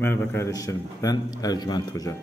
Merhaba kardeşlerim, ben Ercüment Hoca.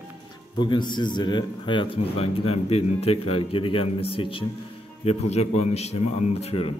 Bugün sizlere hayatımızdan giden birinin tekrar geri gelmesi için yapılacak olan işlemi anlatıyorum.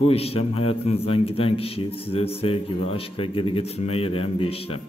Bu işlem hayatınızdan giden kişiyi size sevgi ve aşka geri getirmeye yarayan bir işlem.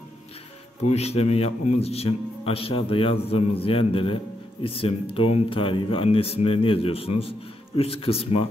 Bu işlemi yapmamız için aşağıda yazdığımız yerlere isim, doğum tarihi ve anne isimlerini yazıyorsunuz. Üst kısma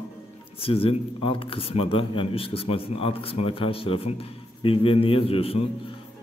sizin alt kısma da yani üst kısma sizin alt kısma da karşı tarafın bilgilerini yazıyorsunuz.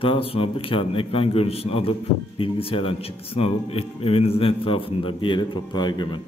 Daha sonra bu kağıdın ekran görüntüsünü alıp bilgisayardan çıktısını alıp evinizin etrafında bir yere toprağa gömün.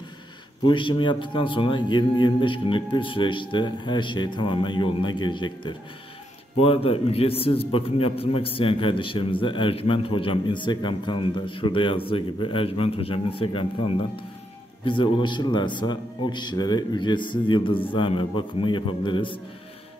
Bu işlemi yaptıktan sonra 20-25 günlük bir süreçte her şey tamamen yoluna girecektir. Bu arada ücretsiz bakım yaptırmak isteyen kardeşlerimize Ercüment Hocam Instagram kanalında şurada yazdığı gibi Ercüment Hocam Instagram kanalından bize ulaşırlarsa o kişilere ücretsiz yıldızlame bakımı yapabiliriz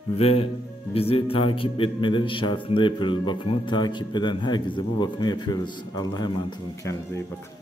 ve bizi takip etmeleri şartında yapıyoruz bakımı. Takip eden herkese bu bakımı yapıyoruz. Allah'a emanet olun. Kendinize iyi bakın.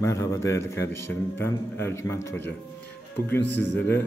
Merhaba değerli kardeşlerim. Ben Ercüment Hoca. Bugün sizlere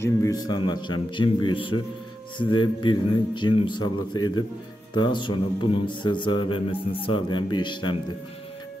cin büyüsünü anlatacağım. Cin büyüsü size birini cin musallatı edip daha sonra bunun size zarar vermesini sağlayan bir işlemdi.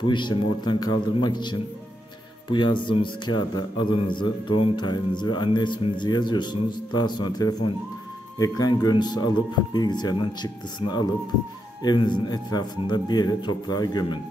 Bu işlemi ortadan kaldırmak için bu yazdığımız kağıda adınızı, doğum tarihinizi ve anne isminizi yazıyorsunuz. Daha sonra telefon ekran görüntüsü alıp bilgisayardan çıktısını alıp evinizin etrafında bir yere toprağa gömün.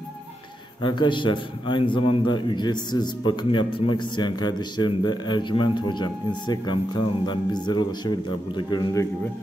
Arkadaşlar aynı zamanda ücretsiz bakım yaptırmak isteyen kardeşlerim de Ercüment Hocam Instagram kanalından bizlere ulaşabilirler. Burada göründüğü gibi.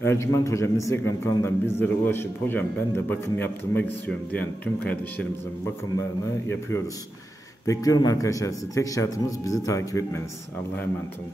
Ercüment Hocam Instagram kanalından bizlere ulaşıp hocam ben de bakım yaptırmak istiyorum diyen tüm kardeşlerimizin bakımlarını yapıyoruz. Bekliyorum arkadaşlar sizi. Tek şartımız bizi takip etmeniz. Allah'a emanet olun.